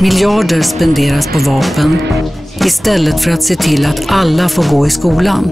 Miljarder spenderas på vapen istället för att se till att alla får gå i skolan.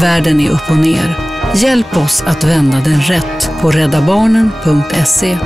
Världen är upp och ner. Hjälp oss att vända den rätt på räddabarnen.se.